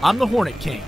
I'm the Hornet King,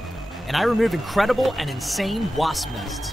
and I remove incredible and insane wasp nests.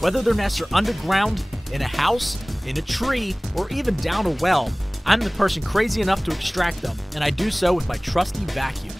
Whether their nests are underground, in a house, in a tree, or even down a well, I'm the person crazy enough to extract them, and I do so with my trusty vacuum.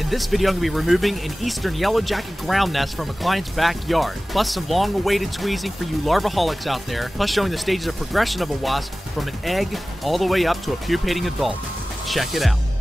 In this video, I'm going to be removing an eastern yellow jacket ground nest from a client's backyard, plus some long awaited tweezing for you larvaholics out there, plus showing the stages of progression of a wasp from an egg all the way up to a pupating adult. Check it out.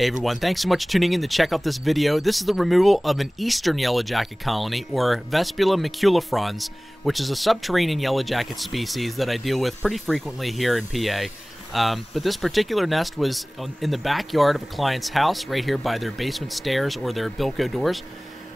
Hey everyone, thanks so much for tuning in to check out this video. This is the removal of an eastern yellow jacket colony, or Vespula maculifrons, which is a subterranean yellow jacket species that I deal with pretty frequently here in PA. Um, but this particular nest was in the backyard of a client's house, right here by their basement stairs or their Bilco doors.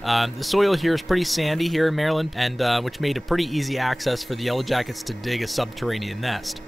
Um, the soil here is pretty sandy here in Maryland, and uh, which made it pretty easy access for the yellow jackets to dig a subterranean nest.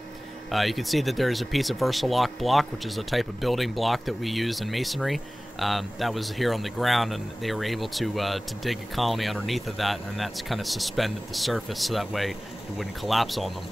Uh, you can see that there's a piece of Versa-Lok block, which is a type of building block that we use in masonry. Um, that was here on the ground, and they were able to uh, to dig a colony underneath of that, and that's kind of suspended the surface so that way it wouldn't collapse on them.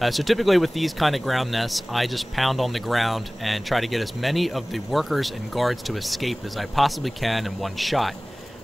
Uh, so typically with these kind of ground nests, I just pound on the ground and try to get as many of the workers and guards to escape as I possibly can in one shot.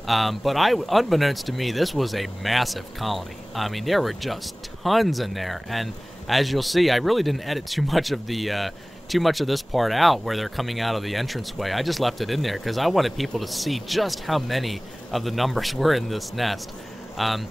Um, but I, unbeknownst to me, this was a massive colony. I mean, there were just tons in there, and as you'll see, I really didn't edit too much of the uh, too much of this part out where they're coming out of the entranceway. I just left it in there because I wanted people to see just how many of the numbers were in this nest. Um,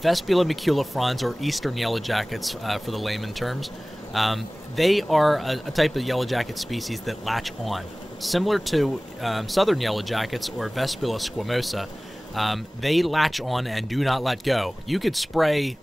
Vespula maculifrons, or eastern yellow jackets uh, for the layman terms, um, they are a, a, type of yellow jacket species that latch on. Similar to um, southern yellow jackets or Vespula squamosa, um, they latch on and do not let go. You could spray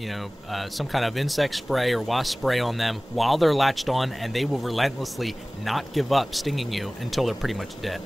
you know, uh, some kind of insect spray or wasp spray on them while they're latched on, and they will relentlessly not give up stinging you until they're pretty much dead.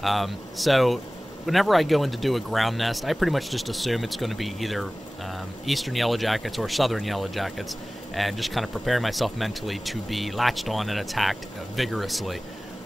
Um, so, whenever I go in to do a ground nest, I pretty much just assume it's going to be either um, eastern yellow jackets or southern yellow jackets, and just kind of prepare myself mentally to be latched on and attacked vigorously.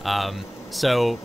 Um, so,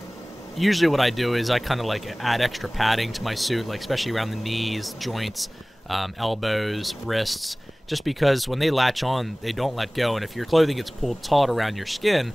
usually what I do is I kind of like add extra padding to my suit, like especially around the knees, joints um, elbows, wrists, just because when they latch on, they don't let go. And if your clothing gets pulled taut around your skin,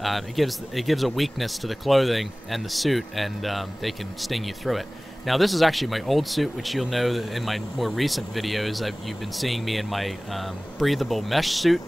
um, it gives it gives a weakness to the clothing and the suit, and um, they can sting you through it. Now, this is actually my old suit, which you'll know in my more recent videos, I've, you've been seeing me in my um, breathable mesh suit,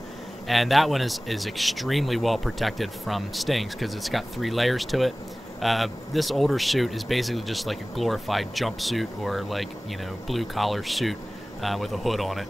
and that one is, is extremely well protected from stings because it's got three layers to it. Uh, this older suit is basically just like a glorified jumpsuit or like you know blue collar suit uh, with a hood on it,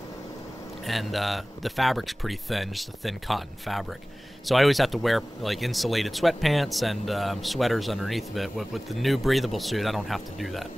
and uh, the fabric's pretty thin, just a thin cotton fabric. So I always have to wear like insulated sweatpants and um, sweaters underneath of it. With, with the new breathable suit, I don't have to do that.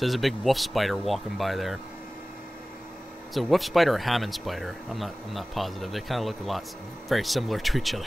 So there's a big wolf spider walking by there. It's a wolf spider or Hammond spider. I'm not. I'm not positive. They kind of look a lot very similar to each other.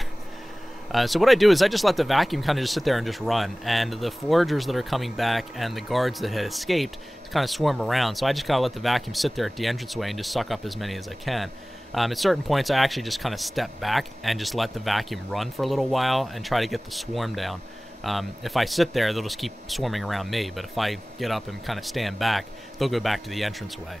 Uh, so what I do is I just let the vacuum kind of just sit there and just run, and the foragers that are coming back and the guards that had escaped kind of swarm around. So I just kind of let the vacuum sit there at the entranceway and just suck up as many as I can. Um, at certain points, I actually just kind of step back and just let the vacuum run for a little while and try to get the swarm down. Um, if I sit there, they'll just keep swarming around me. But if I get up and kind of stand back, they'll go back to the entranceway.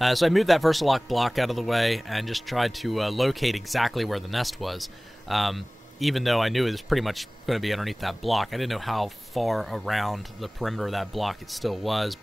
Uh, so I moved that Versa-Lok block out of the way and just tried to uh, locate exactly where the nest was. Um, even though I knew it was pretty much going to be underneath that block, I didn't know how far around the perimeter of that block it still was.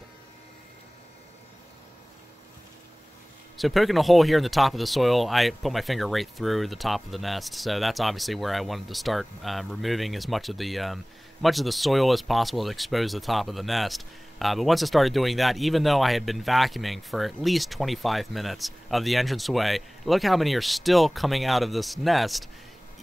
So poking a hole here in the top of the soil, I put my finger right through the top of the nest. So that's obviously where I wanted to start um, removing as much of the um, much of the soil as possible to expose the top of the nest. Uh, but once I started doing that, even though I had been vacuuming for at least 25 minutes of the entranceway, look how many are still coming out of this nest,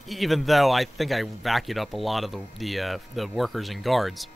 even though I think I vacuumed up a lot of the the, uh, the workers and guards.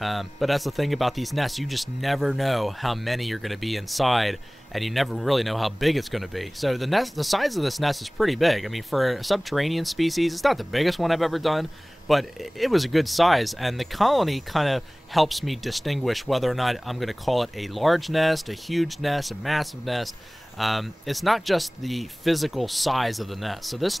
Um, but that's the thing about these nests. You just never know how many you're going to be inside, and you never really know how big it's going to be. So the nest, the size of this nest is pretty big. I mean, for a subterranean species, it's not the biggest one I've ever done, but it was a good size, and the colony kind of helps me distinguish whether or not I'm going to call it a large nest, a huge nest, a massive nest. Um, it's not just the physical size of the nest. So this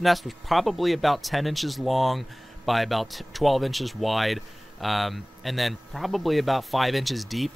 nest was probably about 10 inches long by about 12 inches wide, um, and then probably about 5 inches deep.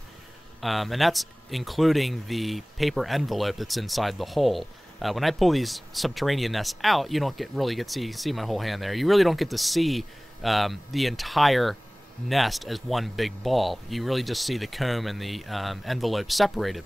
Um, and that's including the paper envelope that's inside the hole. Uh, when I pull these subterranean nests out, you don't get really get see see my whole hand there. You really don't get to see um, the entire nest as one big ball. You really just see the comb and the um, envelope separated.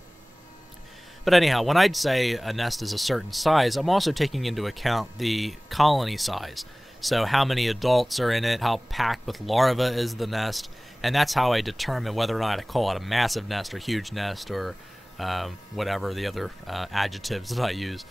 But anyhow, when I'd say a nest is a certain size, I'm also taking into account the colony size. So how many adults are in it, how packed with larvae is the nest, and that's how I determine whether or not I call it a massive nest or huge nest or um, whatever the other uh, adjectives that I use.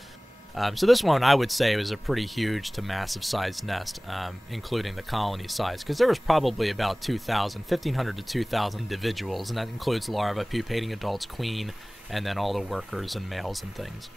Um, so this one I would say was a pretty huge to massive sized nest, um, including the colony size, because there was probably about 2,000, 1,500 to 2,000 individuals, and that includes larvae, pupating adults, queen, and then all the workers and males and things.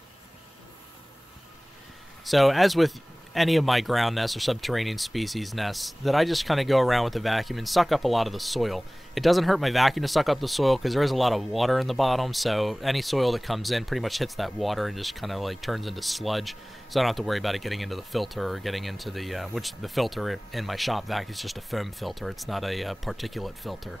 So as with any of my ground nests or subterranean species nests that I just kind of go around with the vacuum and suck up a lot of the soil. It doesn't hurt my vacuum to suck up the soil because there is a lot of water in the bottom, so any soil that comes in pretty much hits that water and just kind of like turns into sludge. So I don't have to worry about it getting into the filter or getting into the, uh, which the filter in my shop vac is just a foam filter. It's not a, a uh, particulate filter.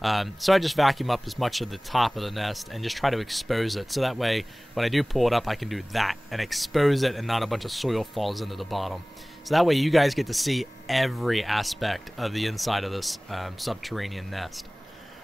Um, so I just vacuum up as much of the top of the nest and just try to expose it. So that way, when I do pull it up, I can do that and expose it and not a bunch of soil falls into the bottom. So that way you guys get to see every aspect of the inside of this um, subterranean nest.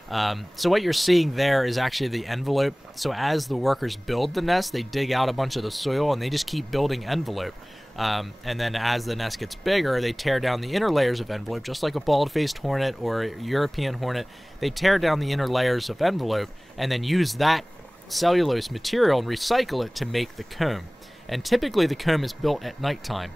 Um, so what you're seeing there is actually the envelope. So as the workers build the nest, they dig out a bunch of the soil and they just keep building envelope. Um, and then as the nest gets bigger, they tear down the inner layers of envelope, just like a bald-faced hornet or European hornet. They tear down the inner layers of envelope and then use that cellulose material and recycle it to make the comb. And typically the comb is built at nighttime.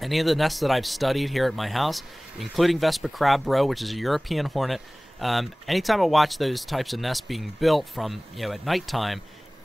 Any of the nests that I've studied here at my house, including Vespa crabro, which is a European hornet, um, anytime I watch those types of nests being built from, you know, at nighttime,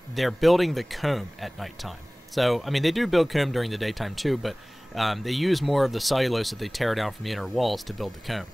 they're building the comb at nighttime. So, I mean, they do build comb during the daytime too, but um, they use more of the cellulose that they tear down from the inner walls to build the comb.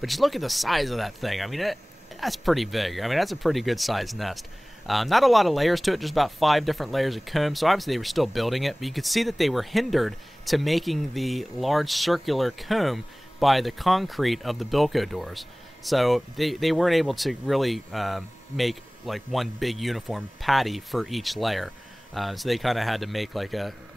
But just look at the size of that thing. I mean, it, that's pretty big. I mean, that's a pretty good sized nest. Um, not a lot of layers to it, just about five different layers of comb. So obviously they were still building it, but you could see that they were hindered to making the large circular comb by the concrete of the Bilco doors. So they, they weren't able to really um, make like one big uniform patty for each layer. Uh, so they kind of had to make like a,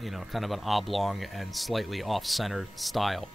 you know, kind of an oblong and slightly off-center style.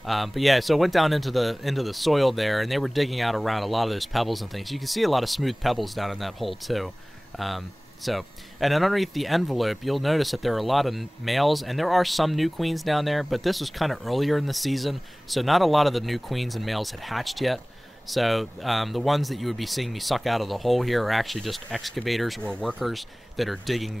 Um, but yeah, so I went down into the into the soil there, and they were digging out around a lot of those pebbles and things. You can see a lot of smooth pebbles down in that hole too. Um, so, and underneath the envelope, you'll notice that there are a lot of males, and there are some new queens down there. But this was kind of earlier in the season, so not a lot of the new queens and males had hatched yet. So um, the ones that you would be seeing me suck out of the hole here are actually just excavators or workers that are digging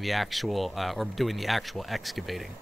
the actual uh, or doing the actual excavating.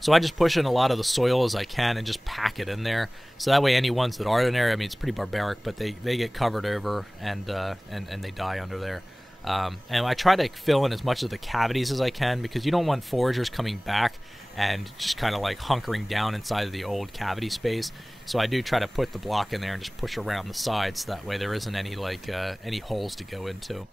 So I just push in a lot of the soil as I can and just pack it in there. So that way any ones that are in there, I mean, it's pretty barbaric, but they, they get covered over and, uh, and, and they die under there. Um, and I try to fill in as much of the cavities as I can because you don't want foragers coming back and just kind of like hunkering down inside of the old cavity space. So I do try to put the block in there and just push around the sides. That way there isn't any like uh, any holes to go into.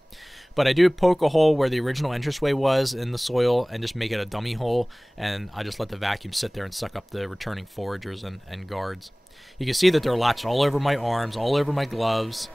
But I do poke a hole where the original entranceway was in the soil and just make it a dummy hole. And I just let the vacuum sit there and suck up the returning foragers and, and guards. You can see that they're latched all over my arms, all over my gloves.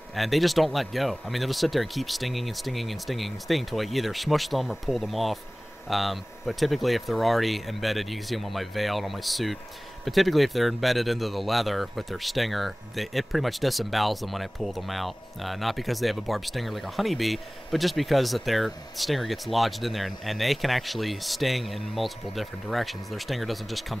And they just don't let go. I mean, they'll just sit there and keep stinging and stinging and stinging and stinging until I either smush them or pull them off. Um, but typically, if they're already embedded, you can see them on my veil and on my suit. But typically, if they're embedded into the leather with their stinger, they, it pretty much disembowels them when I pull them out. Uh, not because they have a barbed stinger like a honeybee, but just because that their stinger gets lodged in there, and, and they can actually sting in multiple different directions. Their stinger doesn't just come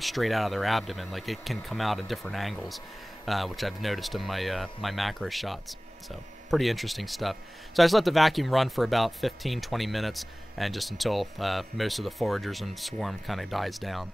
straight out of their abdomen; like it can come out at different angles, uh, which I've noticed in my uh, my macro shots. So pretty interesting stuff. So I just let the vacuum run for about 15-20 minutes, and just until uh, most of the foragers and swarm kind of dies down.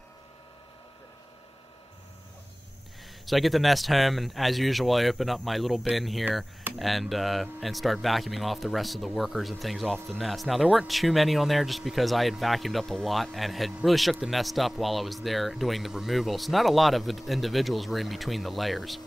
So I get the nest home, and as usual, I open up my little bin here and uh, and start vacuuming off the rest of the workers and things off the nest. Now there weren't too many on there, just because I had vacuumed up a lot and had really shook the nest up while I was there doing the removal. So not a lot of individuals were in between the layers.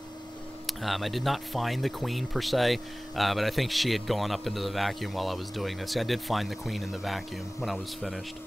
Um, I did not find the queen per se, uh, but I think she had gone up into the vacuum while I was doing this. I did find the queen in the vacuum when I was finished.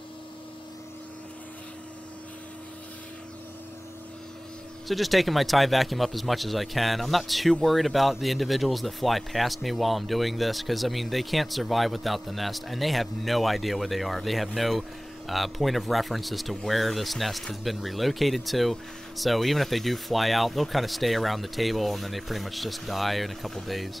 So just taking my time vacuum up as much as I can. I'm not too worried about the individuals that fly past me while I'm doing this because, I mean, they can't survive without the nest and they have no idea where they are. They have no uh, point of reference as to where this nest has been relocated to. So even if they do fly out, they'll kind of stay around the table and then they pretty much just die in a couple days.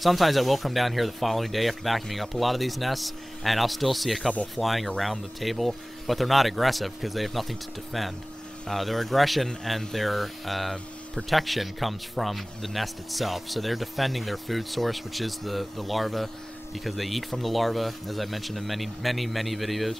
Sometimes I will come down here the following day after vacuuming up a lot of these nests and I'll still see a couple flying around the table, but they're not aggressive because they have nothing to defend. Uh, their aggression and their uh, protection comes from the nest itself. So they're defending their food source, which is the, the larva, because they eat from the larva, as I mentioned in many, many, many videos.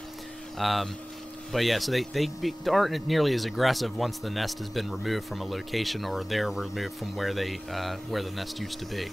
Um, but yeah, so they, they aren't nearly as aggressive once the nest has been removed from a location or they're removed from where they uh, where the nest used to be.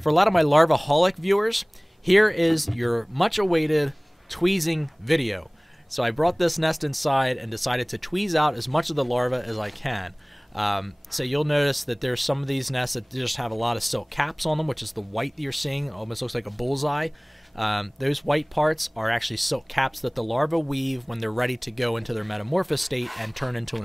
For a lot of my Larvaholic viewers, here is your much awaited tweezing video. So I brought this nest inside and decided to tweeze out as much of the larva as I can. Um, so you'll notice that there's some of these nests that just have a lot of silk caps on them, which is the white that you're seeing. Almost looks like a bullseye. Um, those white parts are actually silk caps that the larvae weave when they're ready to go into their metamorphosis state and turn into an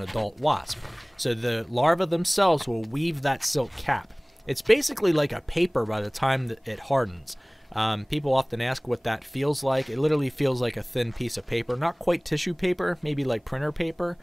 adult wasp. So the larvae themselves will weave that silk cap. It's basically like a paper by the time that it hardens. Um, people often ask what that feels like. It literally feels like a thin piece of paper, not quite tissue paper, maybe like printer paper,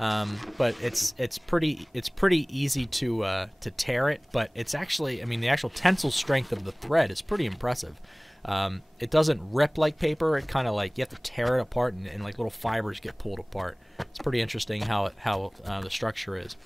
um, but it's it's pretty it's pretty easy to uh, to tear it. But it's actually, I mean, the actual tensile strength of the thread is pretty impressive. Um, it doesn't rip like paper. It kind of like you have to tear it apart, and, and, like little fibers get pulled apart. It's pretty interesting how it, how uh, the structure is.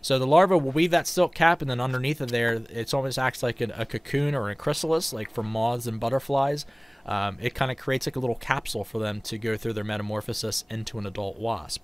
So the larva will weave that silk cap, and then underneath of there, it almost acts like a cocoon or a chrysalis, like for moths and butterflies. Um, it kind of creates like a little capsule for them to go through their metamorphosis into an adult wasp.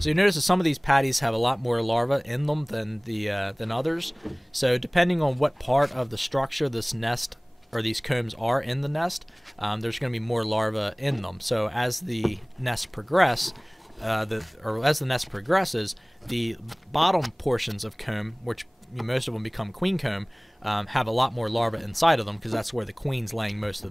So you notice that some of these patties have a lot more larvae in them than the uh, than others. So depending on what part of the structure this nest or these combs are in the nest, um, there's going to be more larvae in them. So as the nest progress, uh, the or as the nest progresses, the bottom portions of comb, which most of them become queen comb, um, have a lot more larvae inside of them because that's where the queen's laying most of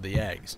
the eggs.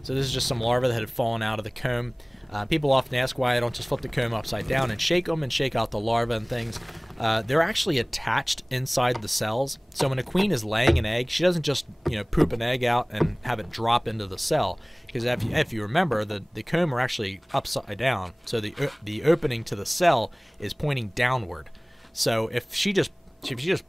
So this is just some larvae that had fallen out of the comb. Uh, people often ask why I don't just flip the comb upside down and shake them and shake out the larvae and things. Uh, they're actually attached inside the cells. So when a queen is laying an egg, she doesn't just you know poop an egg out and have it drop into the cell. Because if you, if you remember, the, the comb are actually upside down. So the the opening to the cell is pointing downward. So if she just if she just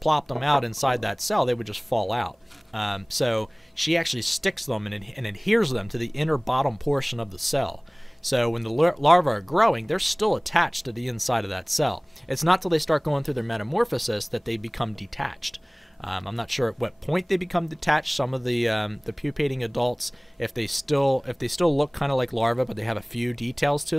plopped them out inside that cell, they would just fall out. Um, so she actually sticks them and, and adheres them to the inner bottom portion of the cell. So when the larvae are growing, they're still attached to the inside of that cell. It's not till they start going through their metamorphosis that they become detached. Um, I'm not sure at what point they become detached. Some of the um, the pupating adults, if they still if they still look kind of like larvae, but they have a few details to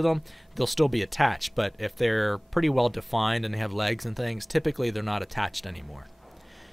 them, they'll still be attached. But if they're pretty well defined and they have legs and things, typically they're not attached anymore.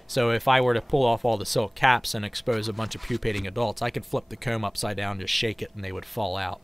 So if I were to pull off all the silk caps and expose a bunch of pupating adults, I could flip the comb upside down, just shake it, and they would fall out.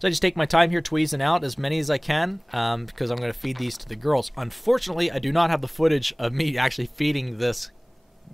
So I just take my time here tweezing out as many as I can um, because I'm going to feed these to the girls. Unfortunately, I do not have the footage of me actually feeding this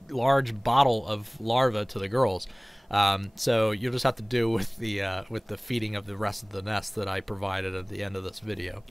large bottle of larva to the girls. Um, so you'll just have to do with the uh, with the feeding of the rest of the nest that I provided at the end of this video.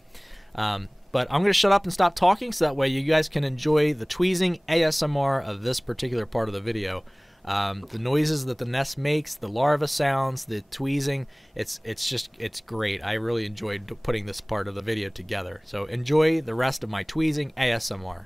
Um, but I'm going to shut up and stop talking so that way you guys can enjoy the tweezing ASMR of this particular part of the video. Um, the noises that the nest makes, the larva sounds, the tweezing, it's it's just it's great. I really enjoyed putting this part of the video together. So enjoy the rest of my tweezing ASMR.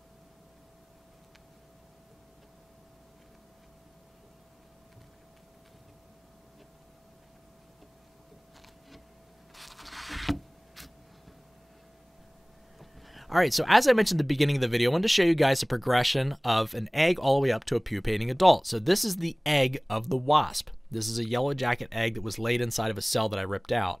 All right, so as I mentioned at the beginning of the video, I wanted to show you guys the progression of an egg all the way up to a pupating adult. So this is the egg of the wasp. This is a yellow jacket egg that was laid inside of a cell that I ripped out.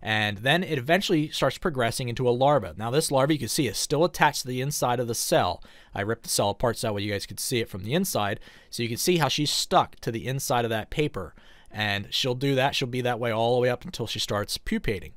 And then it eventually starts progressing into a larva. Now this larva, you can see, is still attached to the inside of the cell. I ripped the cell apart so that way you guys could see it from the inside. So you can see how she's stuck to the inside of that paper. And she'll do that. She'll be that way all the way up until she starts pupating.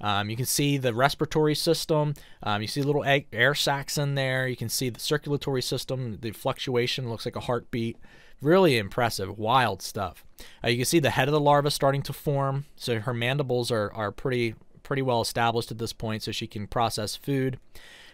Um, you can see the respiratory system. Um, you see little air sacs in there. You can see the circulatory system. The fluctuation looks like a heartbeat. Really impressive, wild stuff. Uh, you can see the head of the larva starting to form. So her mandibles are, are pretty pretty well established at this point, so she can process food.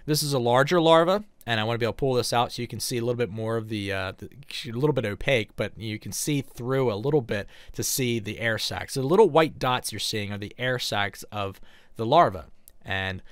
This is a larger larva, and I want to be able to pull this out so you can see a little bit more of the, uh, the, a little bit opaque, but you can see through a little bit to see the air sacs. So the little white dots you're seeing are the air sacs of the larva, and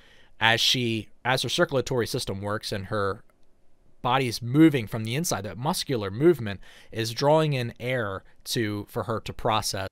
as she, as her circulatory system works and her body is moving from the inside, that muscular movement is drawing in air to for her to process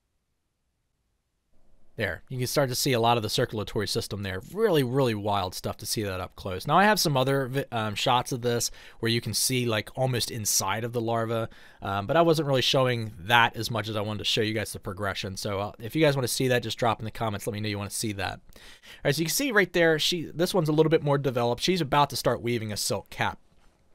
there, you can start to see a lot of the circulatory system there. Really, really wild stuff to see that up close. Now, I have some other um, shots of this where you can see like almost inside of the larva, um, but I wasn't really showing that as much as I wanted to show you guys the progression. So uh, if you guys want to see that, just drop in the comments. Let me know you want to see that. All right, so you can see right there, she this one's a little bit more developed. She's about to start weaving a silk cap.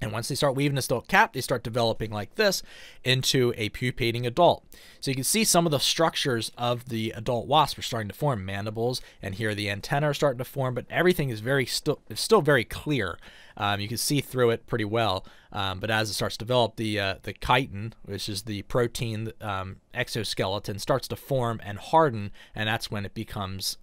And once they start weaving a silk cap, they start developing like this into a pupating adult. So you can see some of the structures of the adult wasp are starting to form. Mandibles, and here the antennae are starting to form, but everything is very still it's still very clear. Um, you can see through it pretty well. Um, but as it starts to develop, the uh, the chitin, which is the protein um, exoskeleton, starts to form and harden, and that's when it becomes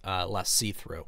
uh, less see-through.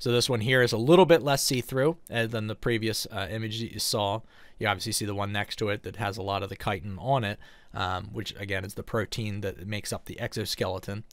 So this one here is a little bit less see-through uh, than the previous uh, image that you saw. You obviously see the one next to it that has a lot of the chitin on it, um, which again is the protein that makes up the exoskeleton.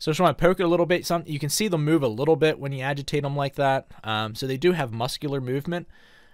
So just want to poke it a little bit. Some You can see them move a little bit when you agitate them like that. Um, so they do have muscular movement.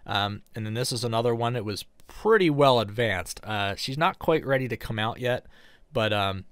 Um, and then this is another one that was pretty well advanced. Uh, she's not quite ready to come out yet, but um,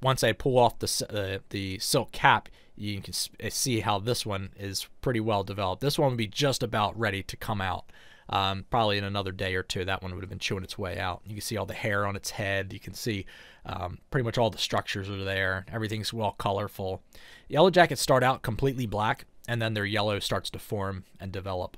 once I pull off the, uh, the silk cap, you can uh, see how this one is pretty well developed. This one would be just about ready to come out. Um, probably in another day or two, that one would have been chewing its way out. You can see all the hair on its head. You can see um, pretty much all the structures are there. Everything's well colorful. Yellow jackets start out completely black, and then their yellow starts to form and develop.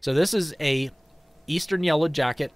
So this is a eastern yellow jacket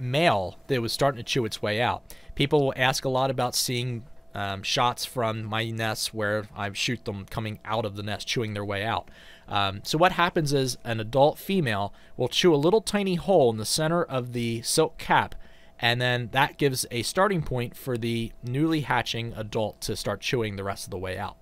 male that was starting to chew its way out. People will ask a lot about seeing um, shots from my nests where I shoot them coming out of the nest, chewing their way out. Um, so what happens is an adult female will chew a little tiny hole in the center of the silk cap, and then that gives a starting point for the newly hatching adult to start chewing the rest of the way out.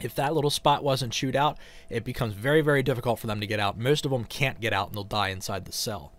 If that little spot wasn't chewed out, it becomes very, very difficult for them to get out. Most of them can't get out and they'll die inside the cell.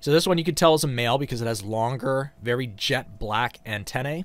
So this one you can tell is a male because it has longer, very jet black antennae.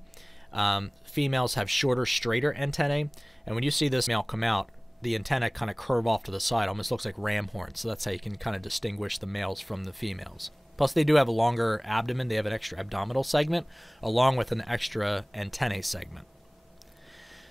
Um, females have shorter, straighter antennae, and when you see this male come out, the antenna kind of curve off to the side, almost looks like ram horns. So that's how you can kind of distinguish the males from the females. Plus, they do have a longer abdomen. They have an extra abdominal segment, along with an extra antennae segment.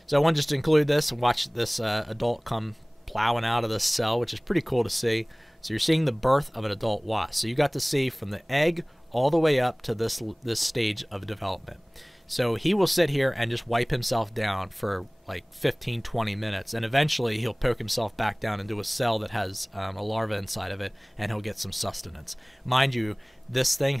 So I wanted just to include this and watch this uh, adult come plowing out of this cell, which is pretty cool to see. So you're seeing the birth of an adult wasp. So you got to see from the egg all the way up to this this stage of development. So he will sit here and just wipe himself down for like 15, 20 minutes. And eventually he'll poke himself back down into a cell that has um, a larva inside of it and he'll get some sustenance. Mind you, this thing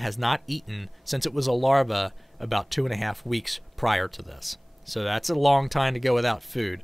has not eaten since it was a larva about two and a half weeks prior to this. So that's a long time to go without food.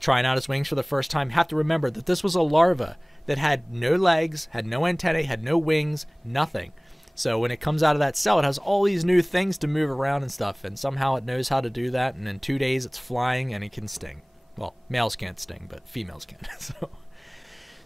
Trying out his wings for the first time, have to remember that this was a larva that had no legs, had no antennae, had no wings, nothing. So when it comes out of that cell, it has all these new things to move around and stuff, and somehow it knows how to do that. And in two days, it's flying and it can sting. Well, males can't sting, but females can. so,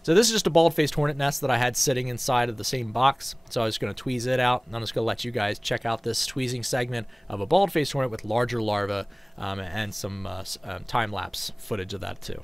so this is just a bald-faced hornet nest that I had sitting inside of the same box. So I was going to tweeze it out, and I'm just going to let you guys check out this tweezing segment of a bald-faced hornet with larger larvae um, and some uh, um, time-lapse footage of that too.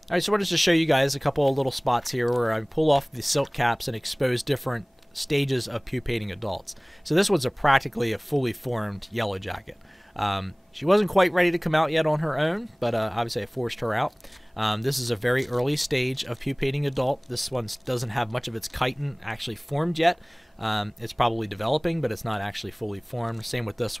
Alright, so wanted to show you guys a couple of little spots here where I pull off the silk caps and expose different stages of pupating adults. So this one's a practically a fully formed yellow jacket. Um, she wasn't quite ready to come out yet on her own, but uh, obviously I forced her out. Um, this is a very early stage of pupating adult. This one doesn't have much of its chitin actually formed yet. Um, it's probably developing, but it's not actually fully formed. Same with this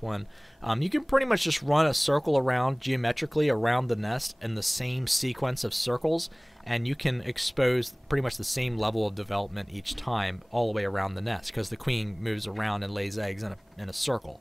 one. Um, you can pretty much just run a circle around geometrically around the nest in the same sequence of circles, and you can expose pretty much the same level of development each time all the way around the nest because the queen moves around and lays eggs in a, in a circle.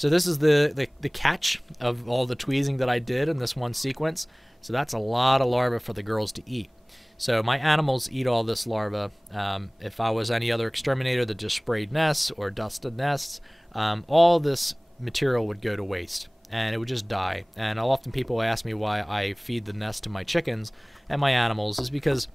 So this is the, the, the catch of all the tweezing that I did in this one sequence. So that's a lot of larvae for the girls to eat. So my animals eat all this larva. Um, if I was any other exterminator that just sprayed nests or dusted nests, um, all this material would go to waste and it would just die. And often people ask me why I feed the nest to my chickens and my animals is because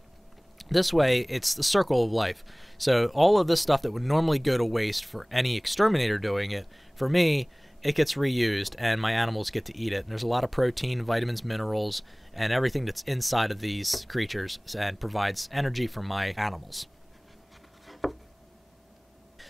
this way it's the circle of life. So all of this stuff that would normally go to waste for any exterminator doing it, for me, it gets reused and my animals get to eat it. And there's a lot of protein, vitamins, minerals, and everything that's inside of these creatures and provides energy for my animals.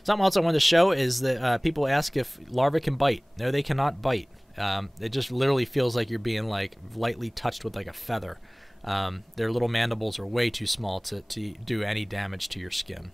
Something else I wanted to show is that uh, people ask if larvae can bite. No, they cannot bite. Um, it just literally feels like you're being like lightly touched with like a feather. Um, their little mandibles are way too small to, to do any damage to your skin.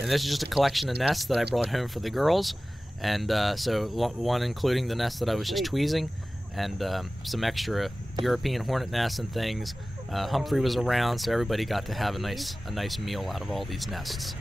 And this is just a collection of nests that I brought home for the girls. And uh, so one including the nest that I was just tweezing and um, some extra European hornet nests and things. Uh, Humphrey was around, so everybody got to have a nice a nice meal out of all these nests.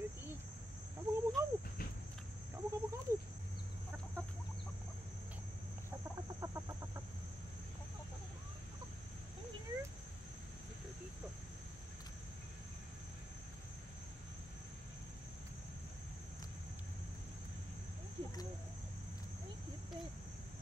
Gobble, gobble.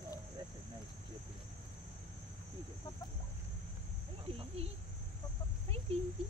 Oh, that's a nice chippy. Hey, Daisy. Hey, Daisy.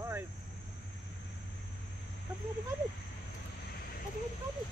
alive. Gobble, gobble, gobble. Gobble, gobble, gobble.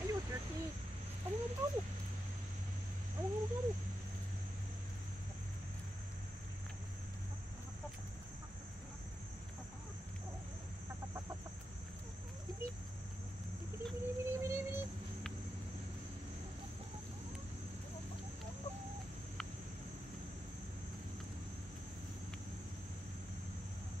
Hello, turkey. Gobble, gobble, gobble. Gobble, gobble, gobble.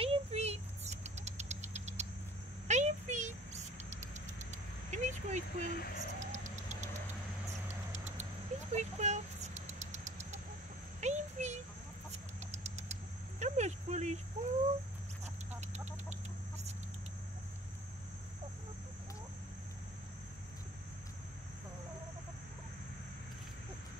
Are you peeps? Are you peeps? Give me squeeze. Give me squeeze quills. Are you peeps? On, squilly squirrel.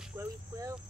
Squirrely squirrel?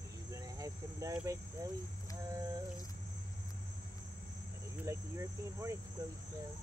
Are you gonna have some larvae, squirrely squirrel? You like the European hornet, squirrely squirrel?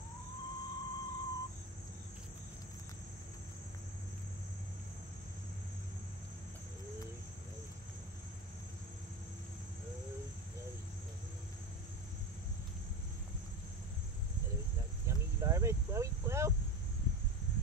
Larvae, squirrely squirrel.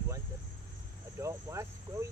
You want the squirrel?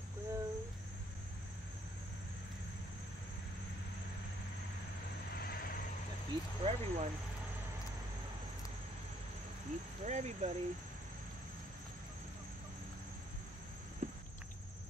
A feast for everyone. A feast for everybody.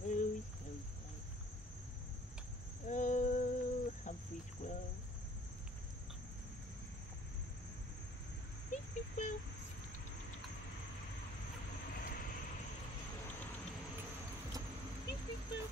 Oh, oh, oh. Oh, Humphrey Squirrel. Humphrey Squirrel. Humphrey Squirrel.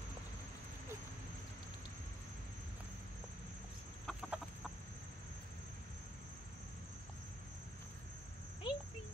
Humphrey.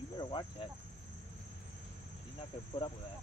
You better watch that. Gonna put up with that.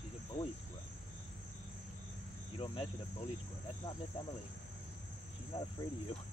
She's a bully squirrel. You don't mess with a bully squirrel. That's not Miss Emily. She's not afraid of you.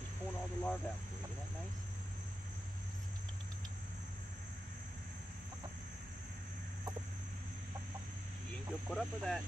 She's pulling all the larvae out for you. Isn't that nice? She ain't gonna put up with that.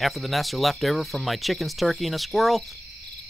After the nests are left over from my chickens, turkey, and a squirrel,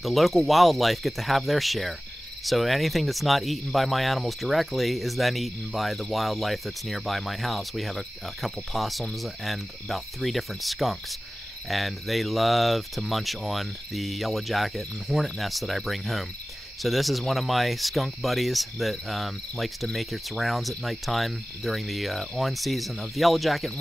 the local wildlife get to have their share. So anything that's not eaten by my animals directly is then eaten by the wildlife that's nearby my house. We have a, a couple possums and about three different skunks. And they love to munch on the yellow jacket and hornet nests that I bring home. So this is one of my skunk buddies that um, likes to make its rounds at nighttime during the uh, on season of yellow jacket and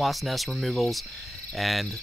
wasp nest removals, and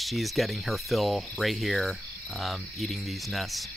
she's getting her fill right here, um, eating these nests.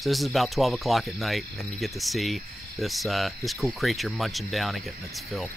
So this is about 12 o'clock at night, and you get to see this uh, this cool creature munching down and getting its fill.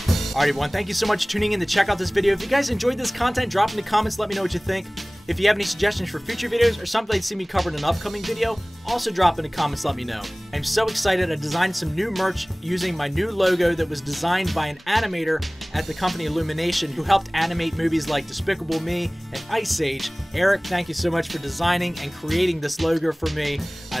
Alright everyone, thank you so much for tuning in to check out this video. If you guys enjoyed this content, drop in the comments, let me know what you think. If you have any suggestions for future videos or something you'd see me cover in an upcoming video, also drop in the comments, let me know. I'm so excited, I designed some new merch using my new logo that was designed by an animator at the company Illumination who helped animate movies like Despicable Me and Ice Age. Eric, thank you so much for designing and creating this logo for me. I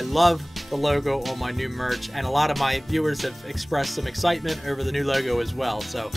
love the logo on my new merch, and a lot of my viewers have expressed some excitement over the new logo as well. So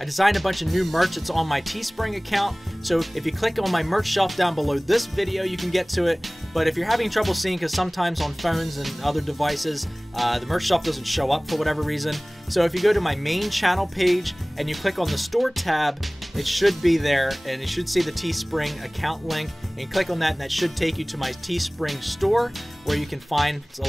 I designed a bunch of new merch that's on my Teespring account. So if you click on my merch shelf down below this video, you can get to it. But if you're having trouble seeing, because sometimes on phones and other devices, uh, the merch shelf doesn't show up for whatever reason. So if you go to my main channel page and you click on the store tab, it should be there and you should see the Teespring account link and click on that and that should take you to my Teespring store where you can find a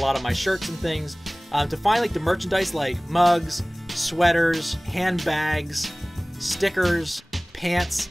lot of my shirts and things. Um, to find like the merchandise like mugs, sweaters, handbags, stickers, pants,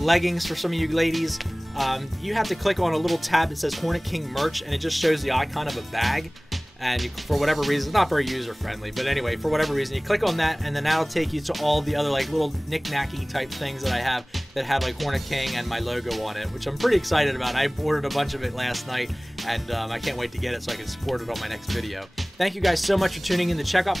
leggings for some of you ladies, um, you have to click on a little tab that says Hornet King merch and it just shows the icon of a bag and you, for whatever reason, it's not very user friendly, but anyway, for whatever reason, you click on that, and then that'll take you to all the other like little knick-knacky type things that I have that have like Hornet King and my logo on it, which I'm pretty excited about. I ordered a bunch of it last night, and um, I can't wait to get it so I can support it on my next video. Thank you guys so much for tuning in to check out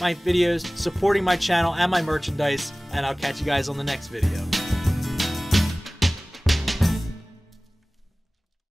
my videos, supporting my channel and my merchandise, and I'll catch you guys on the next video.